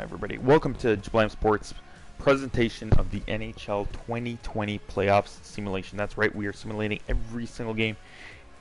Everybody. Welcome to Jablam Sports presentation of the NHL 2020 playoffs simulation. That's right, we are simulating every single game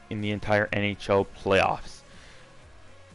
in the entire NHL playoffs.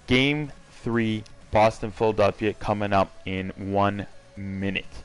Game 3, Boston Philadelphia, coming up in one minute.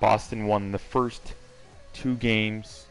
Boston won the first two games,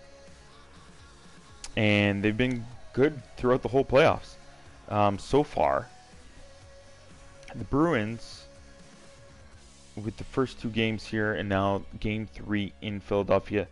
and they've been good throughout the whole playoffs um, so far. The Bruins with the first two games here and now game three in Philadelphia.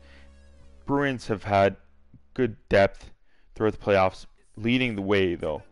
Bruins have had good depth throughout the playoffs. Leading the way, though,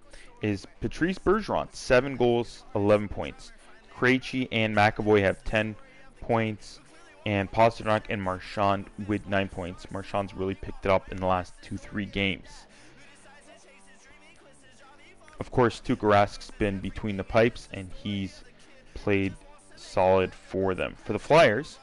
is Patrice Bergeron, seven goals, 11 points. Krejci and McAvoy have 10 points, and Pastrnak and Marchand with nine points. Marchand's really picked it up in the last two, three games. Of course, Tuukka Rask's been between the pipes, and he's played solid for them. For the Flyers,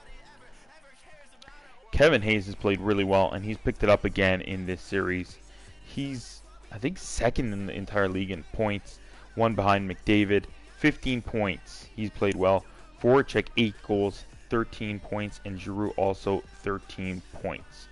Kevin Hayes has played really well, and he's picked it up again in this series. He's, I think, second in the entire league in points, one behind McDavid. 15 points. He's played well. Voracek, 8 goals, 13 points, and Giroux also 13 points.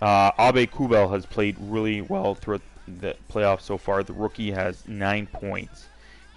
Uh, Abe Kubel has played really well throughout the playoffs so far. The rookie has 9 points.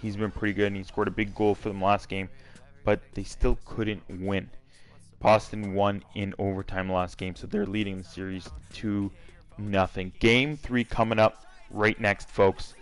He's been pretty good, and he scored a big goal for them last game but they still couldn't win. Boston won in overtime last game, so they're leading the series 2 nothing. Game 3 coming up right next, folks.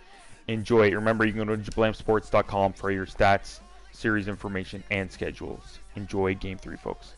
Enjoy. Remember, you can go to jablamsports.com for your stats, series information, and schedules. Enjoy Game 3, folks.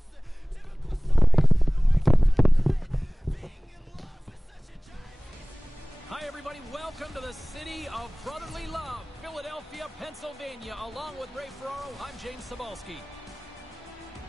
Hi, everybody. Welcome to the city of brotherly love, Philadelphia, Pennsylvania. Along with Ray Ferraro, I'm James Cybulski.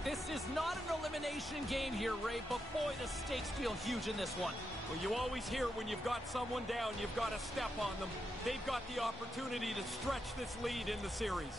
This is not an elimination game here, Ray, but boy, the stakes feel huge in this one. Well, you always hear when you've got someone down, you've got to step on them. They've got the opportunity to stretch this lead in the series.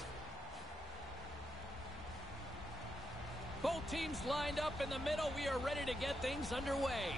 Both teams lined up in the middle. We are ready to get things underway.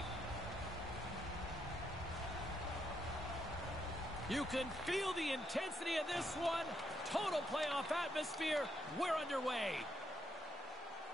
You can feel the intensity of this one. Total playoff atmosphere. We're underway.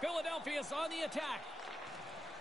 Philadelphia's on the attack.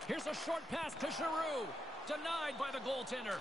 Here's a short pass to Giroux. Denied by the goaltender.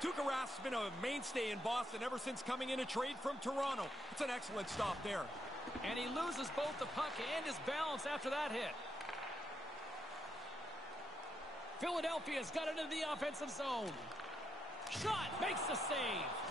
Tuukka Rask's been a mainstay in Boston ever since coming in a trade from Toronto. It's an excellent stop there. And he loses both the puck and his balance after that hit. Philadelphia's got it into the offensive zone. Shot makes the save.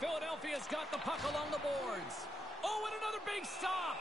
Philadelphia's got the puck along the boards. Oh, and another big stop.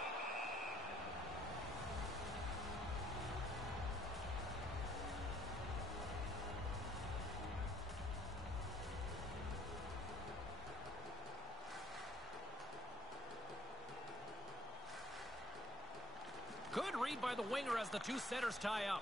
Good read by the winger as the two centers tie up.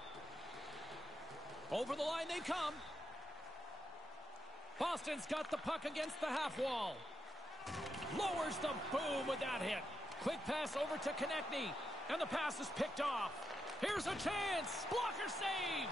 Over the line they come. Boston's got the puck against the half wall. Lowers the boom with that hit. Quick pass over to Konecny. And the pass is picked off. Here's a chance. Blocker save.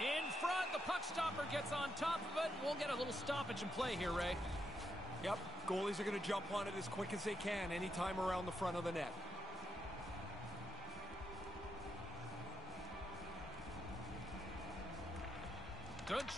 In front, the puck stopper gets on top of it. We'll get a little stoppage in play here, Ray. Yep, goalies are going to jump on it as quick as they can anytime around the front of the net.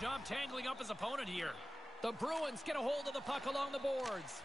Job tangling up his opponent here. The Bruins get a hold of the puck along the boards.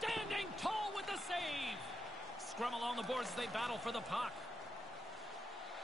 Standing tall with the save. Scrum along the boards as they battle for the puck.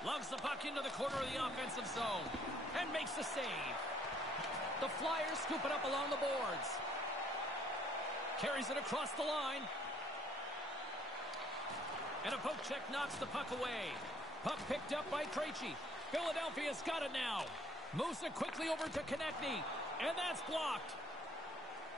Lugs the puck into the corner of the offensive zone. And makes the save. The Flyers scoop it up along the boards. Carries it across the line. And a poke check knocks the puck away. Puck picked up by Krejci. Philadelphia's got it now. Moves it quickly over to Konecny. And that's blocked.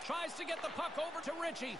Tries to get the puck over to Ritchie.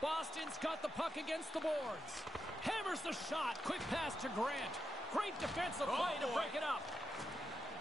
Boston's got the puck against the boards. Hammers the shot. Quick pass to Grant. Great defensive play Oh, to break it up.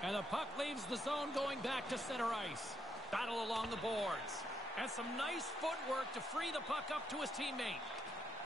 And the puck leaves the zone going back to center ice. Battle along the boards. And some nice footwork to free the puck up to his teammate.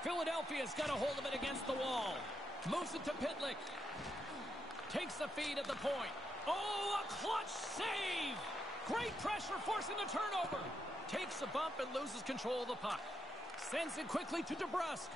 Philadelphia's got a hold of it against the wall. Moves it to Pitlick. Takes the feed at the point. Oh, a clutch save! Great pressure forcing the turnover. Takes a bump and loses control of the puck. Sends it quickly to DeBrusk.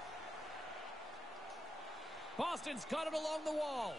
Boston's got it along the wall.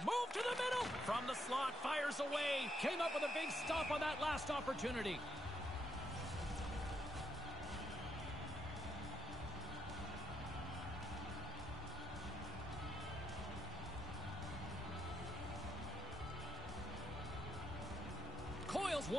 Move to the middle. From the slot, fires away. Came up with a big stop on that last opportunity.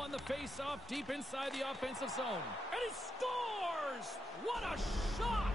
Won the face-off deep inside the offensive zone. And he scores! What a shot!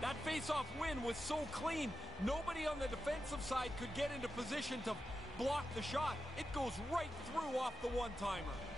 That face-off win was so clean, nobody on the defensive side could get into position to block the shot. It goes right through off the one-timer.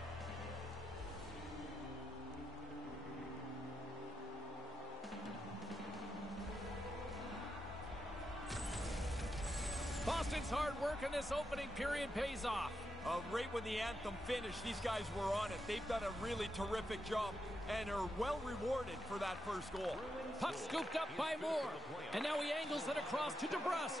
Work in this opening period pays off. Uh, right when the anthem finished, these guys were on it. They've done a really terrific job and are well rewarded for that first goal. Puck scooped up by Moore. And now he angles it across to DeBrusk.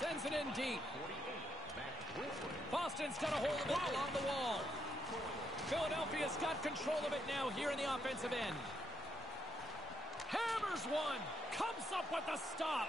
Sends it in deep. Boston's got a hold of it along the wall. Philadelphia's got control of it now here in the offensive end. Hammers one. Comes up with a stop.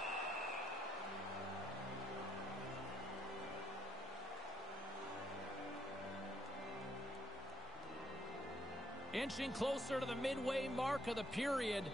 Inching closer to the midway mark of the period.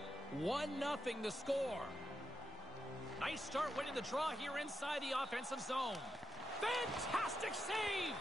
1-0 the score. Nice start winning the draw here inside the offensive zone. Fantastic save!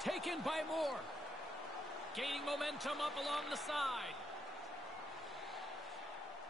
Taken by Moore. Gaining momentum up along the side.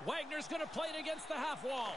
Wagner's going to play it against the half wall.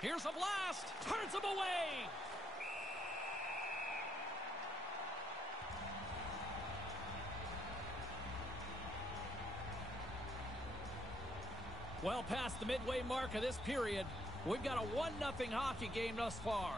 Here's a blast. Turns him away. Well past the midway mark of this period, we've got a 1-0 hockey game thus far.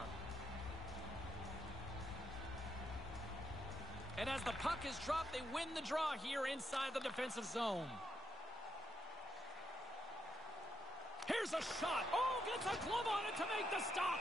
And as the puck is dropped, they win the draw here inside the defensive zone. Here's a shot. Oh, gets a glove on it to make the stop.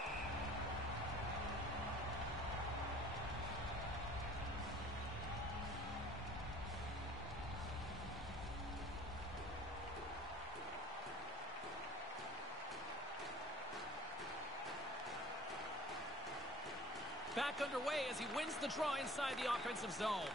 Wins the draw inside the offensive zone.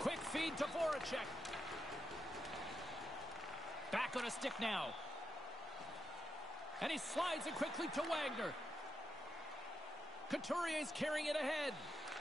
Quick feed to Voracek. Back on a stick now. And he slides it quickly to Wagner. Couturier's carrying it ahead.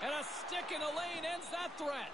And a stick in the lane ends that threat.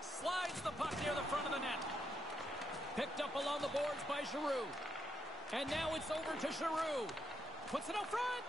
Slides the puck near the front of the net. Picked up along the boards by Giroux. And now it's over to Giroux. Puts it up front.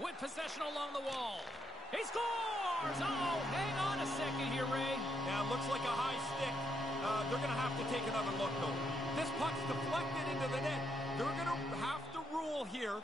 With possession along the wall. He scores! Oh, hang on a second here, Ray. Yeah, looks like a high stick. Uh, they're going to have to take another look, though. This puck's deflected into the net. They're going to have to rule here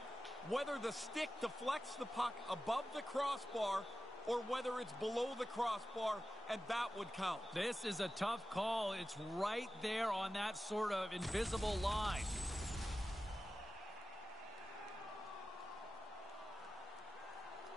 whether the stick deflects the puck above the crossbar or whether it's below the crossbar, and that would count. This is a tough call. It's right there on that sort of invisible line.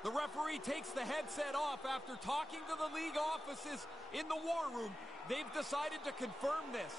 The referee takes the headset off after talking to the league offices in the war room. They've decided to confirm this.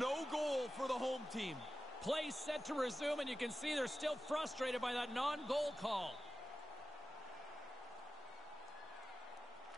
No goal for the home team. Play set to resume, and you can see they're still frustrated by that non-goal call.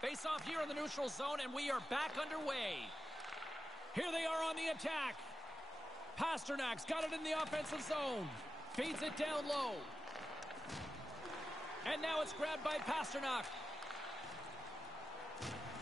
Face off here in the neutral zone, and we are back underway. Here they are on the attack. Pastrnak's got it in the offensive zone. Feeds it down low. And now it's grabbed by Pastrnak.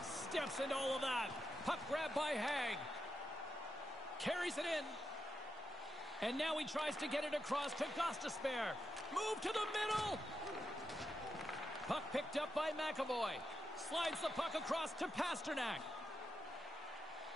Steps into all of that. Puck grabbed by Hagg. Carries it in. And now he tries to get it across to Gostisbehere. Move to the middle. Puck picked up by McAvoy. Slides the puck across to Pastrnak.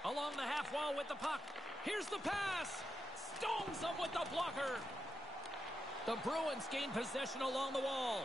Along the half wall with the puck. Here's the pass. Stones him with the blocker. The Bruins gain possession along the wall.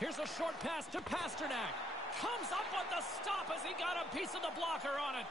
Here's a short pass to Pastrnak. Comes up with the stop as he got a piece of the blocker on it.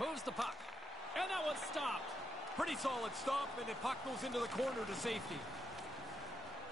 Moves the puck. And that one's stopped. Pretty solid stop, and the puck goes into the corner to safety.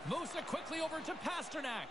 Moves it quickly over to Pastrnak.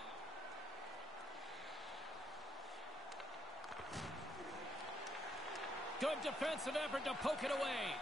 Good defensive effort to poke it away.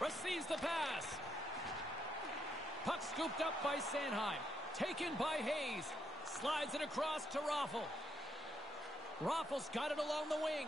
Receives the pass. Puck scooped up by Sanheim. Taken by Hayes. Slides it across to Raffl. Raffl's got it along the wing.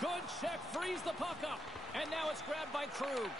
Good check, frees the puck up. And now it's grabbed by Krug.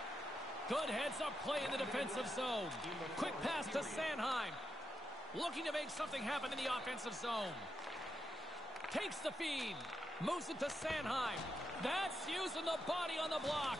Good heads-up play in the defensive zone. Quick pass to Sanheim. Looking to make something happen in the offensive zone. Takes the feed. Moves it to Sanheim. That's using the body on the block.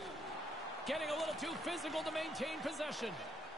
Getting a little too physical to maintain possession.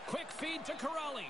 Quick feed to Kuraly.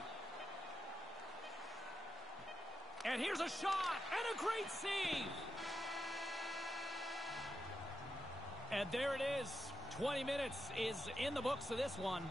And here's a shot and a great save. And there it is. 20 minutes is in the books of this one.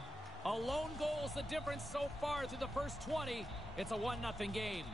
A lone goal is the difference so far through the first 20. It's a 1-0 game.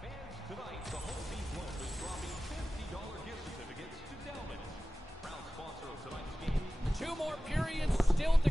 Fans tonight, the home team club is dropping $50 gift certificates to Delman's. Proud sponsor of tonight's game. Two more periods still to.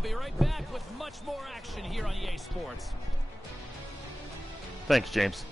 We'll be right back with much more action here on EA Sports. Thanks, James.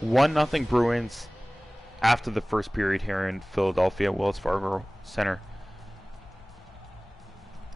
1 nothing Bruins after the first period here in Philadelphia, Wells Fargo Center.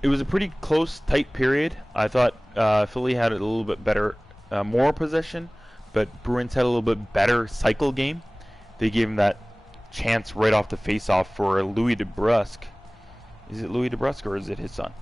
It was a pretty close, tight period. I thought uh, Philly had a little bit better, uh, more possession, but Bruins had a little bit better cycle game. They gave him that chance right off the faceoff for Louis DeBrusk. Is it Louis DeBrusk or is it his son?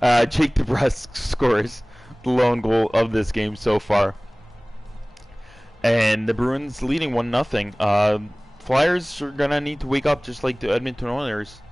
Uh, Jake DeBrusk scores the lone goal of this game so far and the Bruins leading one nothing. Uh, Flyers are gonna need to wake up just like the Edmonton Oilers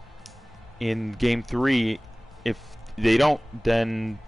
in Game Three. If they don't, then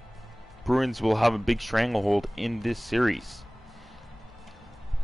Bruins will have a big stranglehold in this series.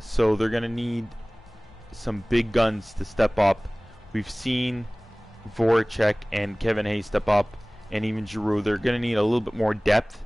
So they're gonna need some big guns to step up. We've seen Voracek and Kevin Hayes step up, and even Giroux. They're gonna need a little bit more depth,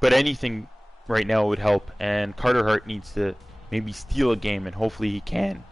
but anything right now would help. And Carter Hart needs to maybe steal a game, and hopefully he can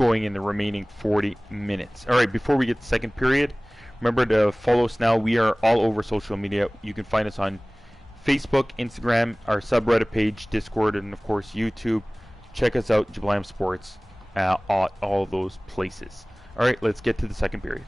going in the remaining 40 minutes. All right, before we get to second period, remember to follow us now. We are all over social media. You can find us on Facebook, Instagram, our subreddit page, Discord, and of course YouTube. Check us out, Jablam Sports, uh, all, all those places. All right, let's get to the second period.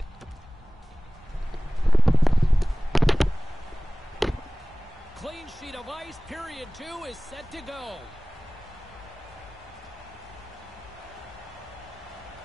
Clean sheet of ice, period two is set to go.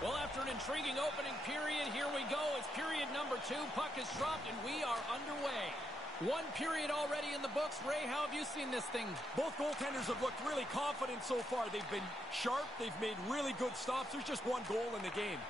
Well, after an intriguing opening period, here we go. It's period number two. Puck is dropped, and we are underway. One period already in the books. Ray, how have you seen this thing? Both goaltenders have looked really confident so far. They've been sharp. They've made really good stops. There's just one goal in the game.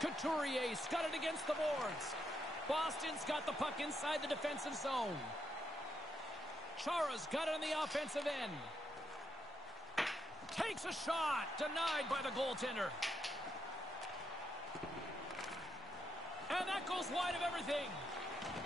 Couturier scudded against the boards. Boston's got the puck inside the defensive zone. Chara's got it on the offensive end. Takes a shot. Denied by the goaltender. And that goes wide of everything.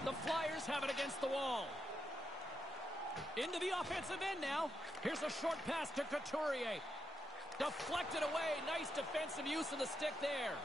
The Flyers have it against the wall. Into the offensive end now. Here's a short pass to Couturier. Deflected away. Nice defensive use of the stick there.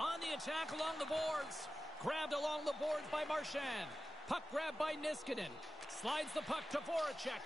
On the attack along the boards. Grabbed along the boards by Marchand. Puck grabbed by Niskanen. Slides the puck to Voracek.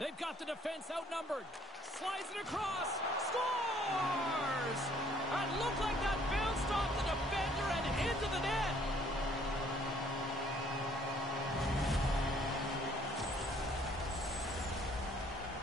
They've got the defense outnumbered. Slides it across. Scores! And looked like that bounced off the defender and into the net.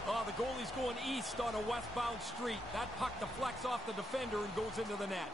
Oh, the goalie's going east on a westbound street. That puck deflects off the defender and goes into the net.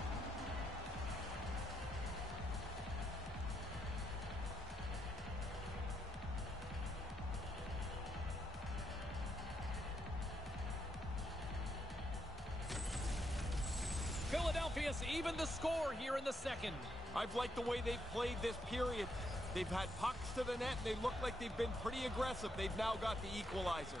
Score here in the second. I've liked the way they've played this period. They've had pucks to the net, and they look like they've been pretty aggressive. They've now got the equalizer.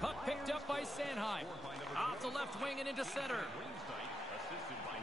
Puck picked up by Sanheim. Off the left wing and into center.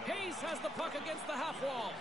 Hayes has the puck against the half wall.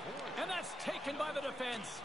And that's taken by the defense.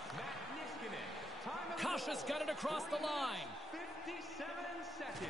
Kasha's got it across the line.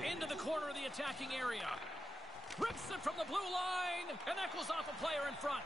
Into the corner of the attacking area. Rips it from the blue line, and that goes off a player in front.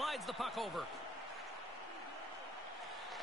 Slides the puck over.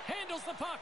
Handles the puck.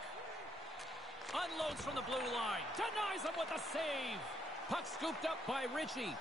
Unloads from the blue line. Denies him with a save. Puck scooped up by Ritchie.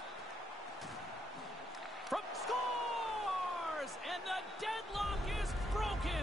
From scores! And the deadlock is broken.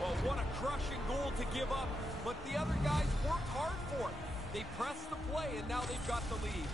Well, what a crushing goal to give up, but the other guys worked hard for it. They pressed the play, and now they've got the lead.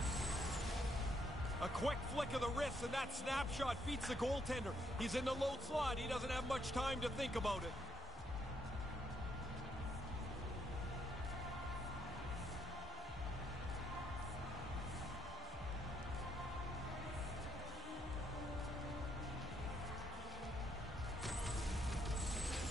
A quick flick of the wrist, and that snapshot beats the goaltender. He's in the low slot. He doesn't have much time to think about it.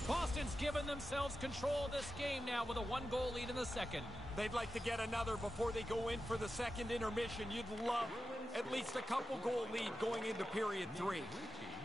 Boston's given themselves control of this game now with a one-goal lead in the second. They'd like to get another before they go in for the second intermission. You'd love at least a couple goal lead going into period three.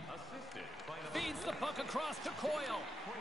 Assisted by number Feeds the puck across to Coyle. 20.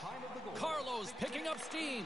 Time of the goal. Carlos picking up steam.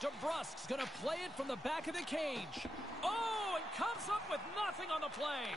DeBrusk's gonna play it from the back of the cage. Oh, and comes up with nothing on the play.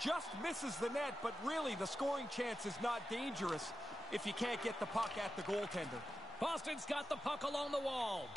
Just misses the net, but really the scoring chance is not dangerous if you can't get the puck at the goaltender. Boston's got the puck along the wall.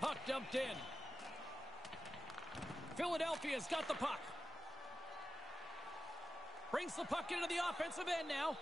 Puck dumped in. Philadelphia's got the puck. Brings the puck into the offensive end now.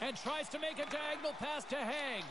And tries to make a diagonal pass to Hagg.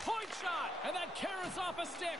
Point shot! And that carries off a stick.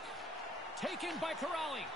Taken by Kuraly.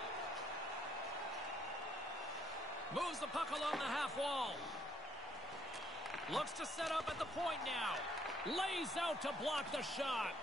Moves the puck along the half wall. Looks to set up at the point now. Lays out to block the shot.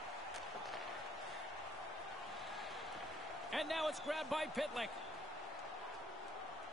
And now it's grabbed by Pitlick.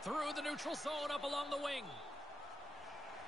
Through the neutral zone up along the wing.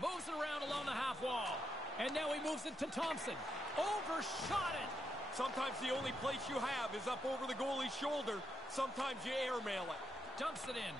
Moves it around along the half wall. And now he moves it to Thompson. Overshot it. Sometimes the only place you have is up over the goalie's shoulder. Sometimes you airmail it. Dumps it in.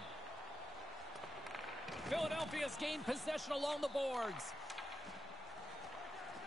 Philadelphia's gained possession along the boards.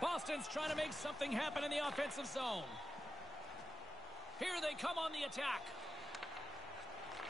Boston's trying to make something happen in the offensive zone. Here they come on the attack.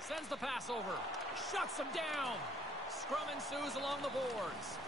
Sends the pass over. Shuts him down. Scrum ensues along the boards.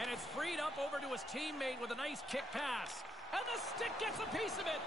And it's freed up over to his teammate with a nice kick pass. And the stick gets a piece of it.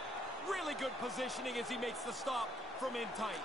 Really good positioning as he makes the stop from in tight.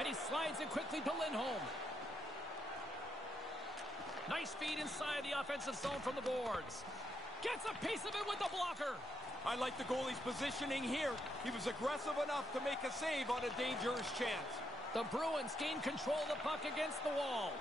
And he slides it quickly to Lindholm. Nice feed inside the offensive zone from the boards. Gets a piece of it with the blocker. I like the goalie's positioning here. He was aggressive enough to make a save on a dangerous chance. The Bruins gain control of the puck against the wall.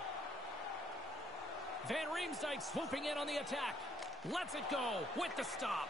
Van Riemsdyk swooping in on the attack. Lets it go with the stop.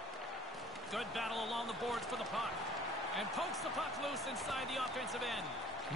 Good battle along the boards for the puck. And pokes the puck loose inside the offensive end.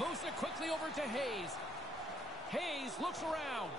Moves it quickly over to Hayes. Hayes looks around.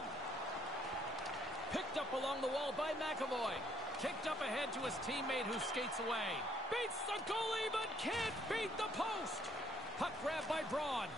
Picked up along the wall by McAvoy. Kicked up ahead to his teammate who skates away. Beats the goalie but can't beat the post. Puck grabbed by Braun.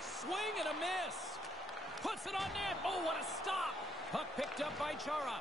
Swing and a miss. Puts it on net. Oh, what a stop. Puck picked up by Chara.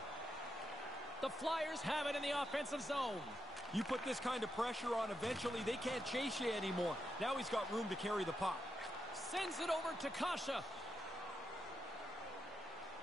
The Flyers have it in the offensive zone. You put this kind of pressure on, eventually they can't chase you anymore. Now he's got room to carry the puck. Sends it over to Kasha.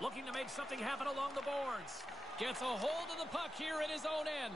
Looking to make something happen along the boards. Gets a hold of the puck here at his own end.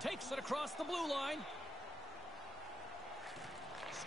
Takes it across the blue line.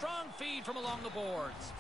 Strong feed from along the boards.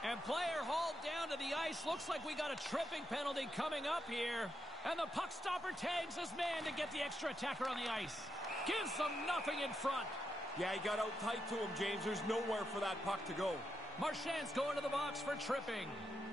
And player hauled down to the ice. Looks like we got a tripping penalty coming up here. And the puck stopper tags his man to get the extra attacker on the ice. Gives them nothing in front. Yeah, he got out tight to him, James. There's nowhere for that puck to go. Marchand's going to the box for tripping.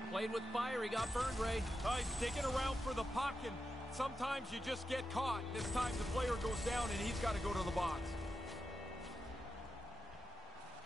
Played with fire. He got burned, Ray. Uh, he's digging around for the puck, and sometimes you just get caught. This time the player goes down, and he's got to go to the box.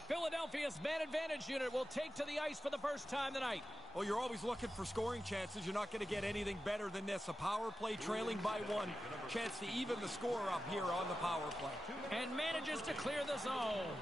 Philadelphia's man advantage unit will take to the ice for the first time tonight. Well, you're always looking for scoring chances. You're not going to get anything better than this. A power play trailing by one. Chance to even the score up here on the power play. And manages to clear the zone.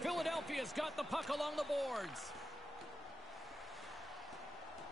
Philadelphia's got the puck along the boards.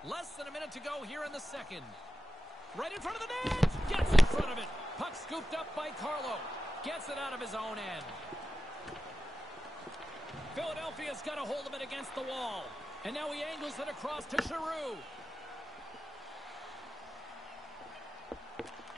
Less than a minute to go here in the second. Right in front of the net! Gets in front of it. Puck scooped up by Carlo. Gets it out of his own end. Philadelphia's got a hold of it against the wall. And now he angles it across to Giroux.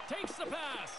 Takes the pass.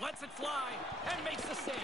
Lets it fly and makes the save.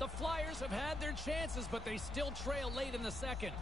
The Flyers have had their chances, but they still trail late in the second.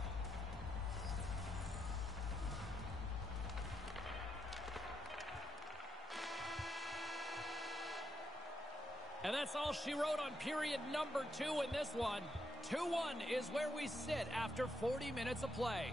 She wrote on period number two in this one. 2-1 is where we sit after 40 minutes of play.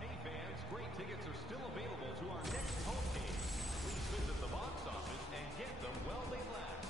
Hey fans, great tickets are still available to our next home game. Please visit the box office and get them while they last.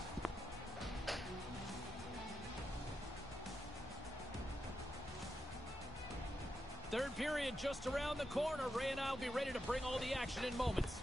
Third period just around the corner. Ray and I will be ready to bring all the action in moments.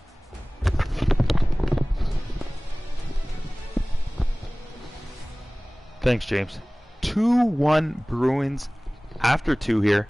Thanks, James. 2 1 Bruins after two here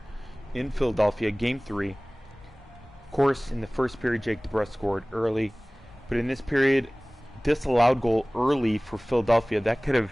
in Philadelphia, game three. Of course, in the first period, Jake DeBrusk scored early, but in this period, disallowed goal early for Philadelphia that could have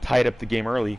tied up the game early.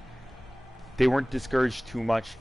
They weren't discouraged too much.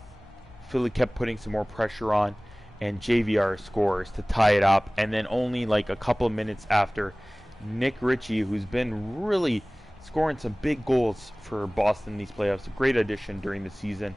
Philly kept putting some more pressure on, and JVR scores to tie it up. And then only like a couple of minutes after, Nick Ritchie, who's been really scoring some big goals for Boston in these playoffs, a great addition during the season.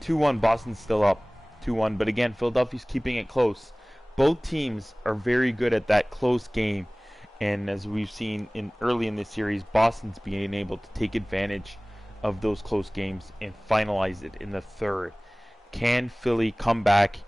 2-1, Boston's still up 2-1, but again, Philadelphia's keeping it close. Both teams are very good at that close game, and as we've seen in early in this series, Boston's being able to take advantage of those close games and finalize it in the third. Can Philly come back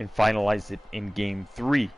and finalize it in game three?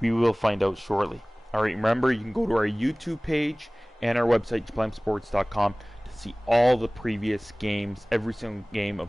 We will find out shortly. All right, remember you can go to our YouTube page and our website, JablamSports.com, to see all the previous games, every single game of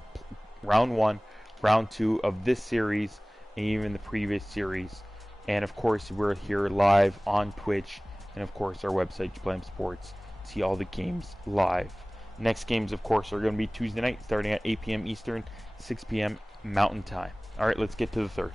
round one, round two of this series, and even the previous series. And of course, we're here live on Twitch, and of course, our website, to see all the games live. Next games, of course, are going to be Tuesday night, starting at 8 p.m. Eastern, 6 p.m. Mountain Time. All right, let's get to the third.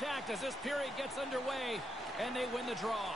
As this period gets underway, and they win the draw.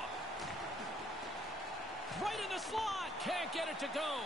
Right in the slot. Can't get it to go.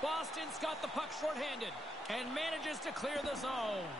Boston's got the puck shorthanded and manages to clear the zone.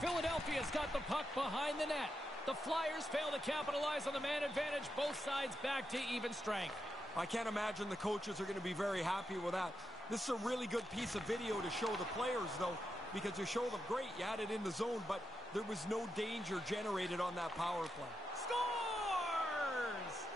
Philadelphia's got the puck behind the net. The Flyers fail to capitalize on the man advantage. Both sides back to even strength. I can't imagine the coaches are going to be very happy with that. This is a really good piece of video to show the players, though, because you show them, great, you had it in the zone, but there was no danger generated on that power play. Scores!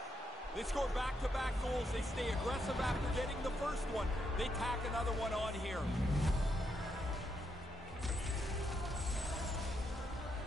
They score back-to-back goals. They stay aggressive after getting the first one. They tack another one on here.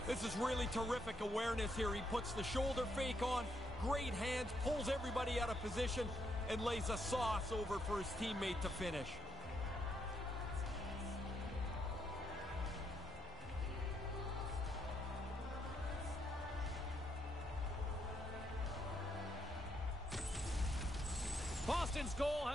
This is really terrific awareness here. He puts the shoulder fake on, great hands, pulls everybody out of position, and lays a sauce over for his teammate to finish.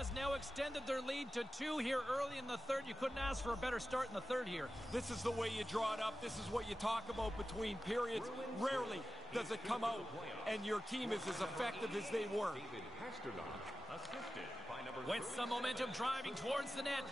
Has now extended their lead to two here early in the third. You couldn't ask for a better start in the third here. This is the way you draw it up. This is what you talk about between periods. Rarely does it come out, and your team is as effective as they were. David Pastrnak, assisted by number With some momentum driving towards the net.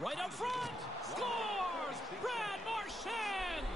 Right up front. Scores! Brad Marchand!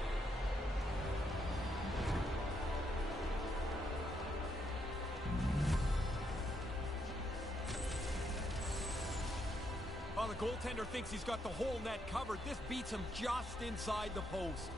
The goaltender thinks he's got the whole net covered. This beats him just inside the post.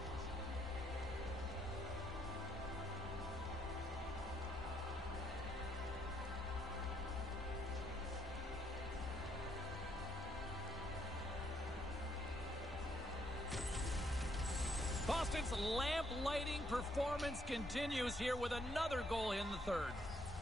Boston's lamp-lighting performance continues here with another goal in the third.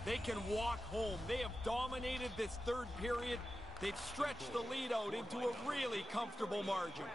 They can walk home. They have dominated this third period, They've stretched the lead out into a really comfortable margin.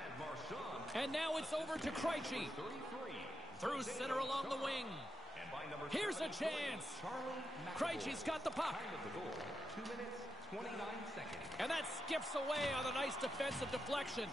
And now it's over to Krejci. Through center along the wing. Here's a chance. Krejci's got the puck. Two minutes, 29 seconds. And that skips away on a nice defensive deflection.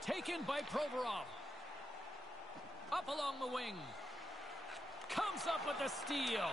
Taken by Provorov. Up along the wing. Comes up with the steal.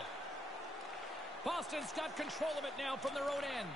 Boston's got control of it now from their own end.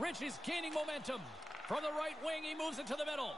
Rich is gaining momentum. From the right wing, he moves it to the middle.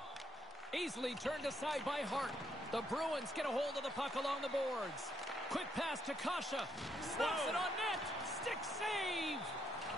Easily turned aside by Hart. The Bruins get a hold of the puck along the boards. Quick pass to Kasha. Snaps it on net. Stick save.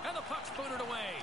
And the puck's booted away.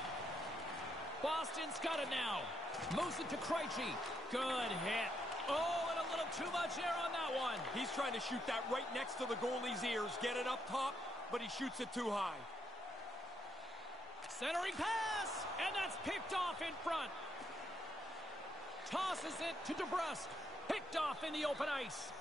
Boston's got it now. Moves it to Krejci. Good hit. Oh, and a little too much air on that one. He's trying to shoot that right next to the goalie's ears. Get it up top, but he shoots it too high. Centering pass, and that's picked off in front. Tosses it to DeBrusk. Picked off in the open ice.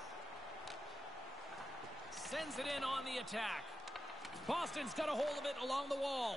Sends it in on the attack. Boston's got a hold of it along the wall.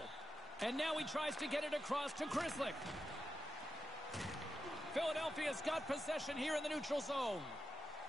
And now he tries to get it across to Krislick. Philadelphia's got possession here in the neutral zone.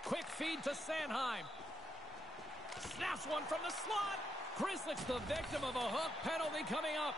Quick feed to Sanheim. Snaps one from the slot. Krislick's the victim of a hook penalty coming up.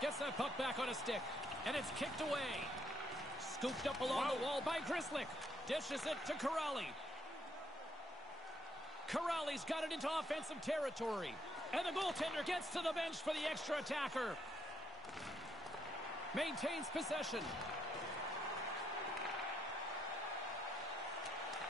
Gets that puck back on a stick. And it's kicked away. Scooped up along the wall by Krislick. Dishes it to Kuraly. Kuraly's got it into offensive territory. And the goaltender gets to the bench for the extra attacker. Maintains possession.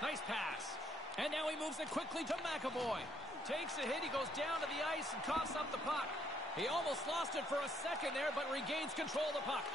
Nice pass. And now he moves it quickly to McAvoy. Takes a hit. He goes down to the ice and coughs up the puck. He almost lost it for a second there, but regains control of the puck.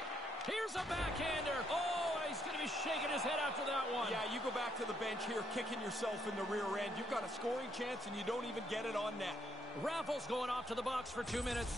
Here's a backhander. Oh, he's going to be shaking his head after that one. Yeah, you go back to the bench here, kicking yourself in the rear end. You've got a scoring chance, and you don't even get it on net. Raffl's going off to the box for two minutes.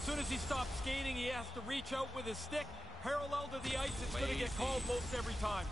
As soon as he stops skating, he has to reach out with his stick. Parallel to the ice, it's going to get called most every time.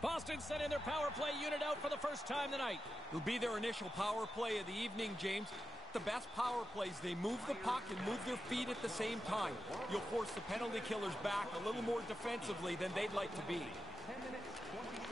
Boston sending their power play unit out for the first time tonight. It'll be their initial power play of the evening, James. The best power plays, they move the puck and move their feet at the same time. You'll force the penalty killers back a little more defensively than they'd like to be.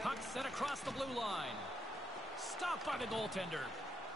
Puck set across the blue line. Stopped by the goaltender.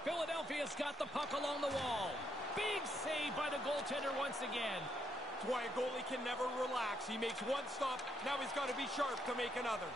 Philadelphia's got the puck along the wall. Big save by the goaltender once again. That's why a goalie can never relax. He makes one stop, now he's got to be sharp to make another.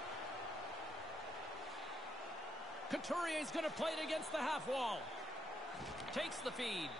Couturier's going to play it against the half wall. Takes the feed.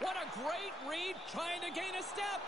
What a great read, trying to gain a step.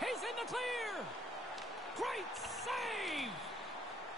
He's in the clear. Great save.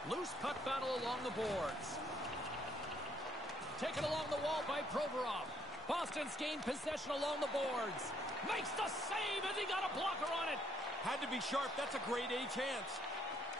Loose puck battle along the boards. Taken along the wall by Provorov. Boston's gained possession along the boards. Makes the save as he got a blocker on it. Had to be sharp. That's a grade A chance.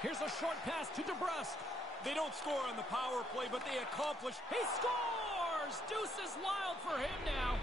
Here's a short pass to DeBrusk. They don't score on the power play, but they accomplish. He scores! Deuce is wild for him now.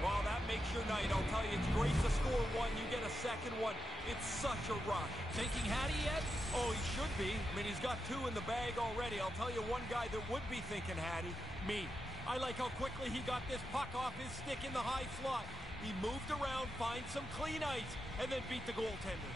Wow, that makes your night. I'll tell you, it's great to score one. You get a second one. It's such a rush. Thinking Hattie yet? Oh, he should be. I mean, he's got two in the bag already. I'll tell you one guy that would be thinking Hattie. Me. I like how quickly he got this puck off his stick in the high slot. He moved around, find some clean ice, and then beat the goaltender.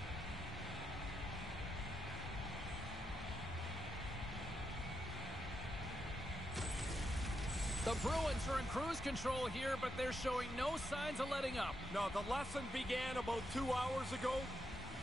The Bruins are in cruise control here, but they're showing no signs of letting up. No, the lesson began about two hours ago,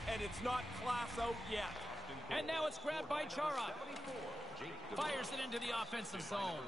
and it's not class out yet. And now it's grabbed by Chara. Fires it into the offensive zone.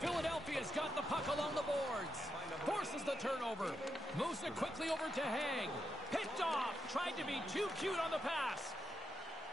Philadelphia's got the puck along the boards. Forces the turnover. Moves it quickly over to Hang. Picked off. Tried to be too cute on the pass.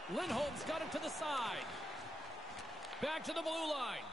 Lindholm's got it to the side. Back to the blue line.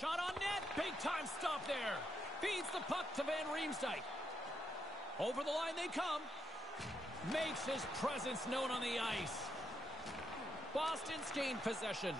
Shot on net. Big time stop there. Feeds the puck to Van Riemsdyk. Over the line they come. Makes his presence known on the ice. Boston's gained possession.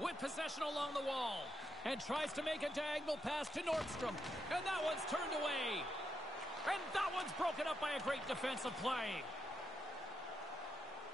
With possession along the wall. And tries to make a diagonal pass to Nordstrom. And that one's turned away. And that one's broken up by a great defensive play.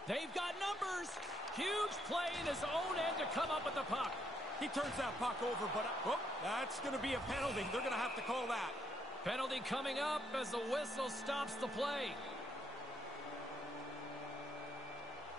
They've got numbers. Huge play in his own end to come up with the puck. He turns that puck over, but uh, oh, that's going to be a penalty. They're going to have to call that. Penalty coming up as the whistle stops the play.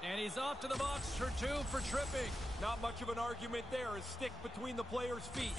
And he's off to the box for two for tripping. Not much of an argument there. A stick between the player's feet.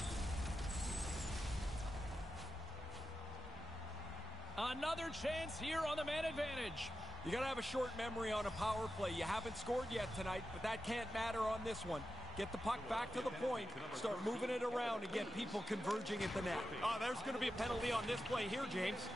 Another chance here on the man advantage. You got to have a short memory on a power play. You haven't scored yet tonight, but that can't matter on this one. Get the puck back to the point, start moving it around, and get people converging at the net. Oh, there's going to be a penalty on this play here, James.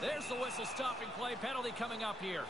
There's the whistle stopping play. Penalty coming up here.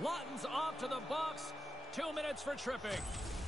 Lawton's off to the box. Two minutes for tripping.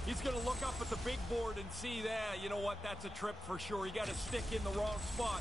He's going to look up at the big board and see that, you know what, that's a trip for sure. He got a stick in the wrong spot.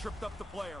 Tripped up the player.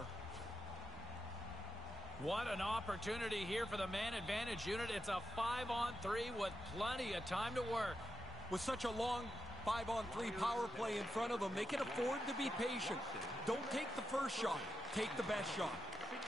What an opportunity here for the man advantage unit. It's a five on three with plenty of time to work. With such a long five on three power play in front of them, they can afford to be patient. Don't take the first shot, take the best shot.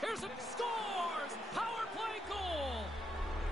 Here's a scores! Power play goal!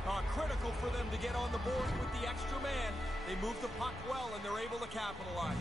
Uh, critical for them to get on the board with the extra man. They move the puck well and they're able to capitalize.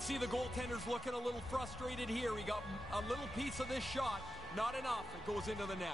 Can see the goaltender's looking a little frustrated here. He got a little piece of this shot, not enough. It goes into the net.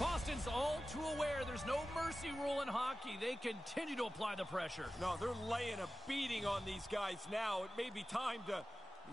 Boston's all too aware there's no mercy rule in hockey. They continue to apply the pressure. No, they're laying a beating on these guys now. It may be time to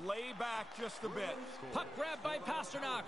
lay back just a bit. Puck grabbed by Pastrnak.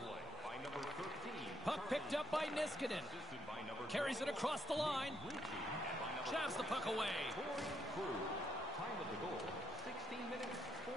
Puck picked up by Niskanen. Carries it across the line. Jabs the puck away.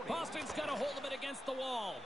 Boston's got a hold of it against the wall.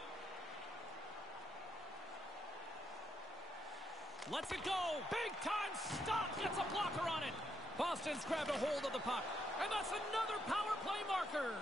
Lets it go. Big time stop. Gets a blocker on it. Boston's grabbed a hold of the puck. And that's another power play marker.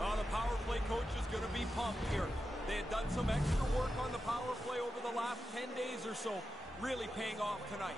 Oh, the power play coach is going to be pumped here. They had done some extra work on the power play over the last 10 days or so. Really paying off tonight.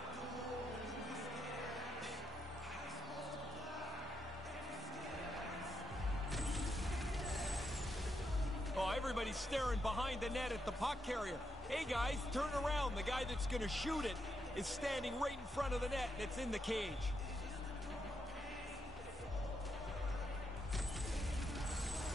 Oh, everybody's staring behind the net at the puck carrier. Hey, guys, turn around. The guy that's going to shoot it is standing right in front of the net, and it's in the cage.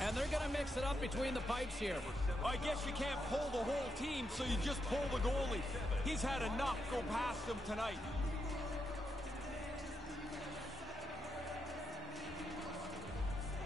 And they're going to mix it up between the pipes here. I guess you can't pull the whole team, so you just pull the goalie. He's had enough go past him tonight.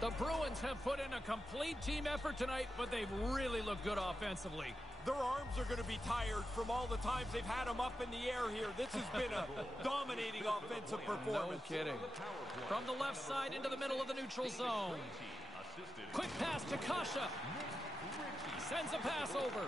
The Bruins have put in a complete team effort tonight, but they've really looked good offensively. Their arms are going to be tired from all the times they've had them up in the air here. This has been a dominating offensive performance. No kidding. From the left side into the middle of the neutral zone. Quick pass to Kasha. Sends a pass over.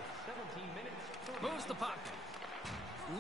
Moves the puck.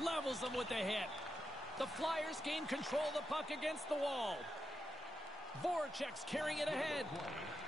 Levels them with the hit. The Flyers gain control of the puck against the wall. Voracek's carrying it ahead.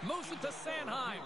Moves it to Sanheim.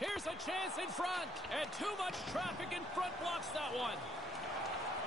Here's a chance in front. And too much traffic in front blocks that one.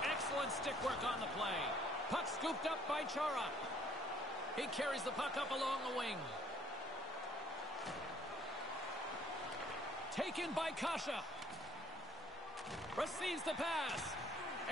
Excellent stick work on the play. Puck scooped up by Chara. He carries the puck up along the wing. Taken by Kasha. Receives the pass.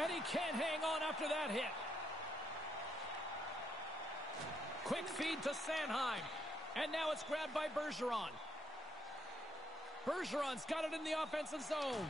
And he can't hang on after that hit. Quick feed to Sanheim. And now it's grabbed by Bergeron. Bergeron's got it in the offensive zone.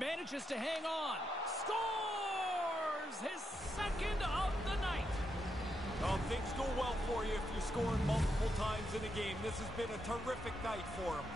Manages to hang on. Scores! His second of the night. Well, things go well for you if you're scoring multiple times in a game. This has been a terrific night for him.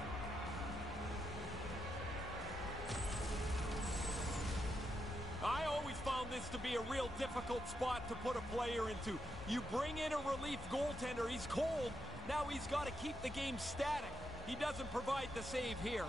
I always found this to be a real difficult spot to put a player into. You bring in a relief goaltender, he's cold. Now he's got to keep the game static. He doesn't provide the save here.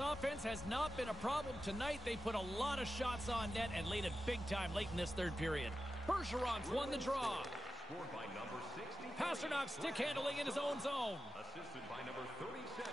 Offense has not been a problem tonight. They put a lot of shots on net and laid it big time late in this third period. Bergeron's won the draw. Scored by number 60. Pastrnak stick handling in his own zone. Assisted by number 37.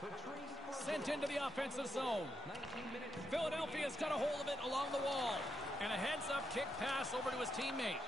Patrice Sent into the offensive zone. 19 minutes. Philadelphia's got a hold of it along the wall. And a heads-up kick pass over to his teammate.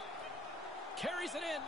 Carries it in.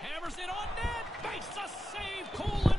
Hammers it on net. Makes a save. Cool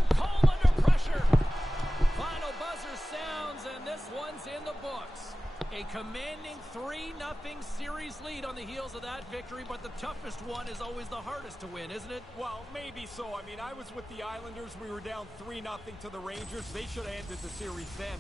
sounds, and this one's in the books. A commanding 3-0 series lead on the heels of that victory, but the toughest one is always the hardest to win, isn't it? Well, maybe so. I mean, I was with the Islanders. We were down 3-0 to the Rangers. They should have ended the series then.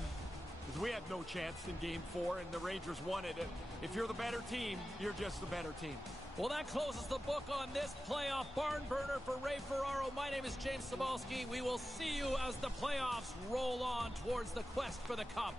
Because we had no chance in game four, and the Rangers won it. If you're the better team, you're just the better team. Well, that closes the book on this playoff barn burner for Ray Ferraro. My name is James Cybulski. We will see you as the playoffs roll on towards the quest for the cup.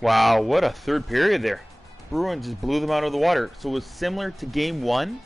Wow, what a third period there. Bruins just blew them out of the water. So it was similar to game one,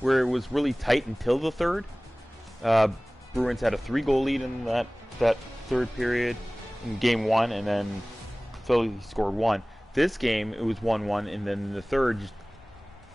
where it was really tight until the third. Uh, Bruins had a three goal lead in that, that third period in game one, and then Philly scored one. This game, it was 1 1, and then the third, just,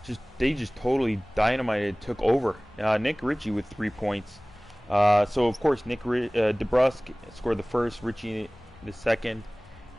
just they just totally dynamited, took over. Uh, Nick Ritchie with three points. Uh, so, of course, Nick uh, DeBrusk scored the first, Ritchie the second.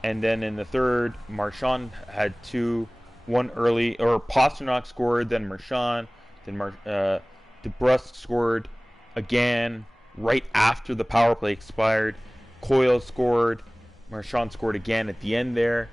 And then in the third, Marchand had two, one early, or Pastrnak scored, then Marchand, then Mar- uh, DeBrusk scored again right after the power play expired. Coyle scored, Marchand scored again at the end there.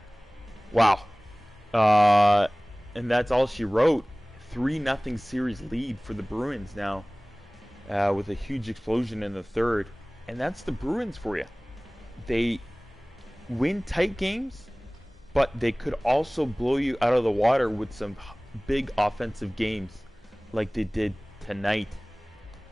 Wow. Uh, and that's all she wrote. 3 nothing series lead for the Bruins now uh, with a huge explosion in the third. And that's the Bruins for you. They win tight games, but they could also blow you out of the water with some big offensive games like they did tonight.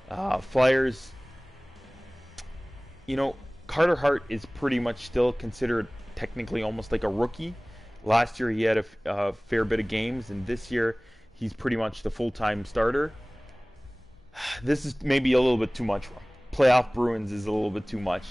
Uh, Flyers, you know, Carter Hart is pretty much still considered technically almost like a rookie. Last year he had a, a fair bit of games, and this year he's pretty much the full-time starter. This is maybe a little bit too much. Playoff Bruins is a little bit too much.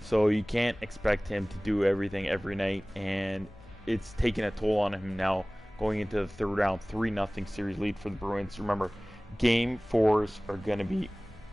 So you can't expect him to do everything every night, and it's taking a toll on him now going into the third round, 3 nothing series lead for the Bruins. Remember, game fours are going to be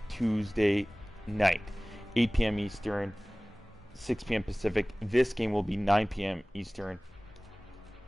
Tuesday night, 8 p.m. Eastern, 6 p.m. Pacific. This game will be 9 p.m. Eastern.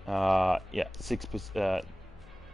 Uh, yeah, 6 uh,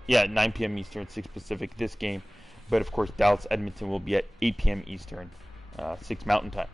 yeah, 9 p.m. Eastern, 6 Pacific. This game, but of course, Dallas Edmonton will be at 8 p.m. Eastern, uh, 6 Mountain Time.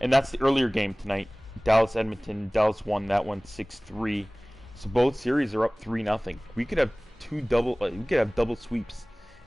And that's the earlier game tonight. Dallas Edmonton. Dallas won that one 6-3. So both series are up 3 nothing. We could have two double uh, we could have double sweeps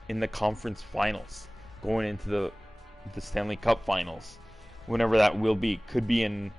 in the conference finals going into the the Stanley Cup finals. Whenever that will be. Could be in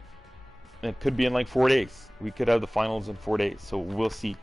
it could be in like 4 days. We could have the finals in 4 days. So we'll see.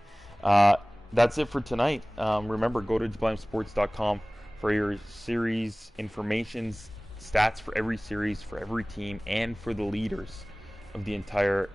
Uh, that's it for tonight. Um, remember, go to JablamSports.com for your series informations, stats for every series, for every team, and for the leaders of the entire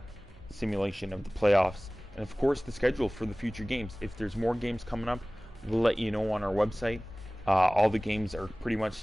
simulation of the playoffs. And of course, the schedule for the future games. If there's more games coming up, we'll let you know on our website. Uh, all the games are pretty much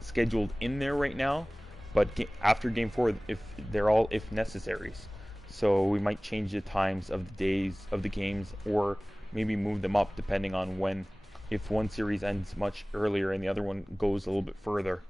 scheduled in there right now, but ga- after game four, if they're all if necessaries. So we might change the times of the days of the games, or maybe move them up depending on when. If one series ends much earlier and the other one goes a little bit further,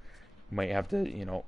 might have to, you know,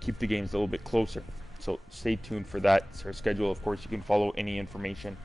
keep the games a little bit closer. So stay tuned for that. It's our schedule. Of course, you can follow any information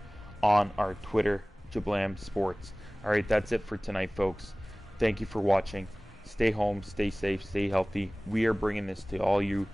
on our Twitter, Jablam Sports. All right, that's it for tonight, folks. Thank you for watching. Stay home, stay safe, stay healthy. We are bringing this to all you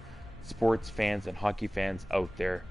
sports fans and hockey fans out there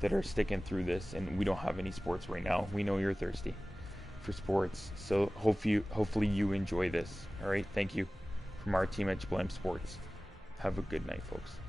that are sticking through this, and we don't have any sports right now. We know you're thirsty for sports, so hope you, hopefully you enjoy this. All right, thank you from our team at Jablam Sports. Have a good night, folks.